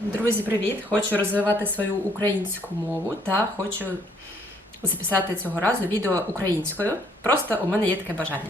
Друзі, привіт! Хочу розвивати свою українську мову та хочу записати цього разу відео українською. Просто у мене є таке бажання.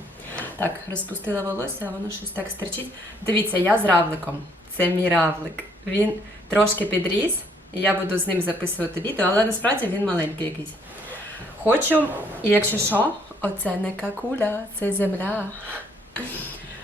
Так, розпустила волосся, а воно щось так стерчить. Дивіться, я з равликом. Це мій равлик. Він трошки підріс, і я буду з ним записувати відео, але насправді він маленький якийсь. Хочу, і якщо що, оце не какуля, це земля.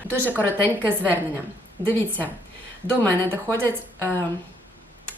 Дуже коротеньке звернення. Дивіться, до мене доходять, е,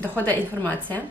доходить інформація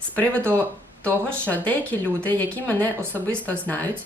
з приводу того, що деякі люди, які мене особисто знають,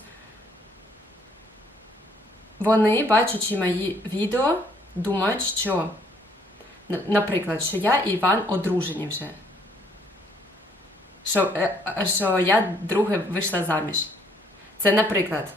вони, бачачи мої відео, думають, що, наприклад, що я і Іван одружені вже. Що, е, е, що я друге вийшла заміж. Це, наприклад,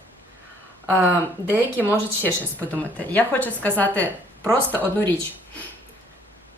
Е, Деякі можуть ще щось подумати. Я хочу сказати просто одну річ.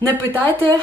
Не питайте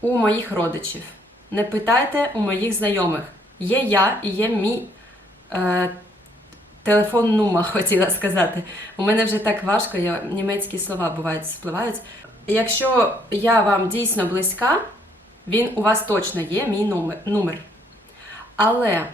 у моїх родичів, не питайте у моїх знайомих. Є я і є мій е, телефон нума, хотіла сказати. У мене вже так важко, я, німецькі слова бувають спливають. Якщо я вам дійсно близька, він у вас точно є, мій номер. номер. Але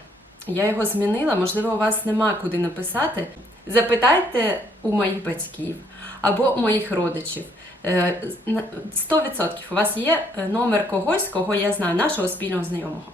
я його змінила, можливо, у вас нема куди написати. Запитайте у моїх батьків або моїх родичів. Е, 100% у вас є е, номер когось, кого я знаю, нашого спільного знайомого.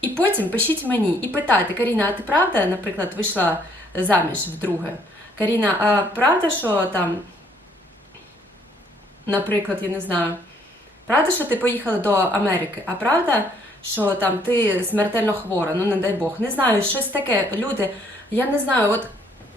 І потім пишіть мені і питайте, Каріна, а ти правда, наприклад, вийшла заміж вдруге? Каріна, а правда, що там, наприклад, я не знаю, правда, що ти поїхала до Америки? А правда, що там ти смертельно хвора, ну не дай Бог, не знаю, щось таке. Люди, я не знаю, от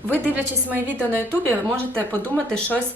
ви дивлячись мої відео на Ютубі, можете подумати щось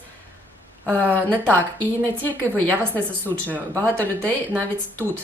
е, не так. І не тільки ви, я вас не засуджую. Багато людей навіть тут,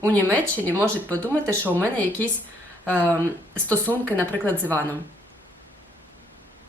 у Німеччині, можуть подумати, що у мене якісь е, стосунки, наприклад, з Іваном.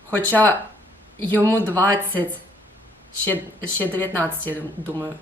Хоча йому 20, ще, ще 19, я думаю.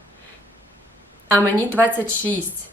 А мені 26.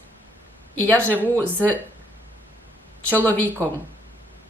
І я живу з чоловіком,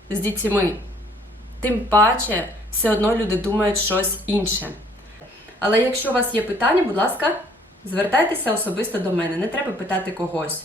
з дітьми. Тим паче, все одно люди думають щось інше. Але якщо у вас є питання, будь ласка, звертайтеся особисто до мене, не треба питати когось.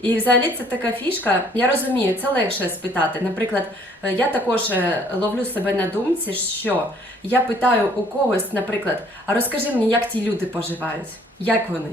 І взагалі це така фішка. Я розумію, це легше спитати. Наприклад, е, я також е, ловлю себе на думці, що я питаю у когось, наприклад, а розкажи мені, як ті люди поживають, як вони?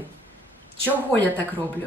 Чого я так роблю?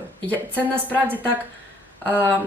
Це насправді так е,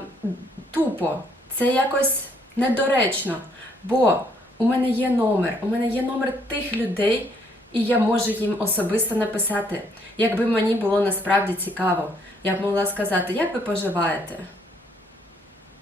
тупо, це якось недоречно. Бо у мене є номер, у мене є номер тих людей, і я можу їм особисто написати. Якби мені було насправді цікаво, я б могла сказати, як ви поживаєте?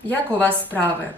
Як у вас справи?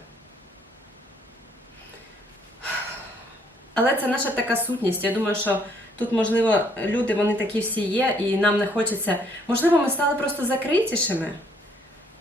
Але це наша така сутність. Я думаю, що тут, можливо, люди вони такі всі є, і нам не хочеться. Можливо, ми стали просто закритішими.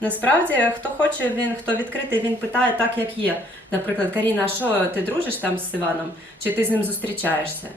Насправді, хто хоче, він хто відкритий, він питає так, як є. Наприклад, Каріна, а що ти дружиш там з Іваном? Чи ти з ним зустрічаєшся?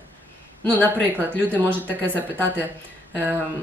Ну, наприклад, люди можуть таке запитати ем,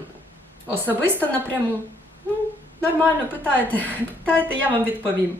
особисто напряму. Ну, нормально, питайте, питайте, я вам відповім.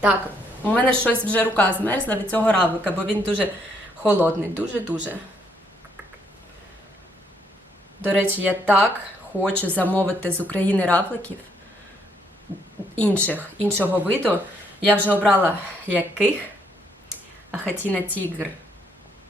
Так, у мене щось вже рука змерзла від цього равлика, бо він дуже холодний, дуже-дуже. До речі, я так хочу замовити з України равликів інших, іншого виду. Я вже обрала яких. Ахатіна тігр.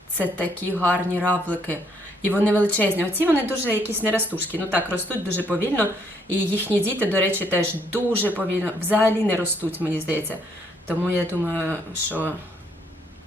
Це такі гарні равлики. І вони величезні. Оці вони дуже якісь нерастушки. Ну так, ростуть дуже повільно. І їхні діти, до речі, теж дуже повільно, взагалі не ростуть, мені здається. Тому я думаю, що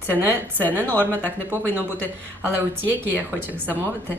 це не, це не норма, так не повинно бути. Але у ті, які я хочу замовити,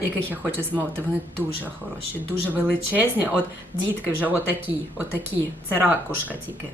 яких я хочу замовити, вони дуже хороші, дуже величезні. От дітки вже отакі, отакі. Це ракушка тільки.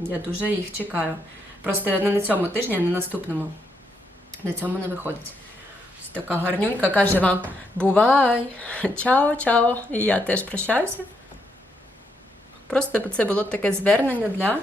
Я дуже їх чекаю. Просто не на цьому тижні, а на наступному. На цьому не виходить. Ось така гарнюнька каже вам: бувай! Чао, чао! І я теж прощаюся. Просто це було таке звернення для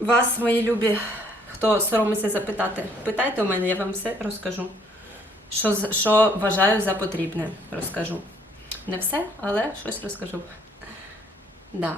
вас, мої любі, хто соромиться запитати. Питайте у мене, я вам все розкажу. Що, що вважаю за потрібне, розкажу. Не все, але щось розкажу. Да.